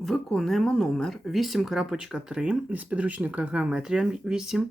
Виконуємо номер 8.3 із підручника Геометрія 8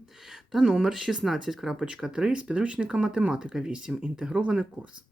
та номер 16.3 з підручника Математика 8. Інтегрований курс.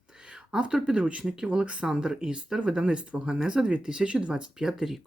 Автор підручників Олександр Істер, видавництво Генеза 2025 рік.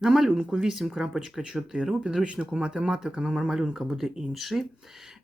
На малюнку 8.4 у підручнику Математика номер малюнка буде інший.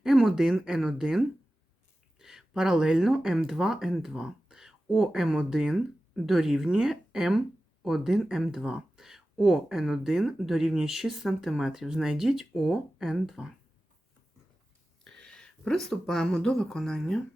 М1, Н1, паралельно М2, Н2. ОМ1 дорівнює М1, М2. ОН1 дорівнює 6 см. Знайдіть ОН2. Приступаємо до виконання.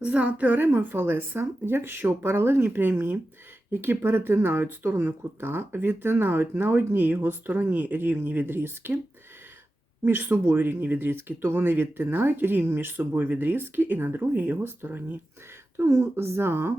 За теоремою Фалеса, якщо паралельні прямі, які перетинають сторони кута, відтинають на одній його стороні рівні відрізки, між собою рівні відрізки, то вони відтинають рівні між собою відрізки і на другій його стороні. Тому за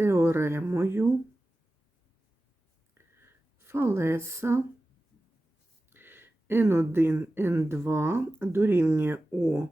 теоремою Фалеса N1, N2 дорівнює О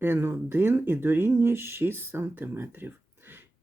N1 і дорівнює 6 см.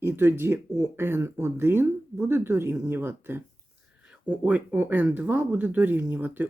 І тоді ОН1 буде дорівнювати. ОН2 буде дорівнювати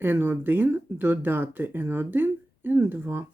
ОН1 додати N1, N2.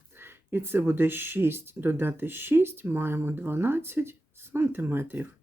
І це буде 6 додати 6, маємо 12 сантиметрів.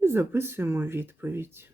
І записуємо відповідь.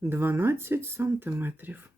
12 сантиметрів.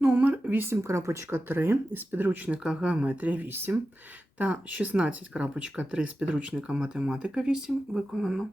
Номер 8.3 із підручника Геометрія 8 та 16.3 з підручника Математика 8 виконано.